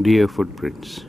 Dear footprints.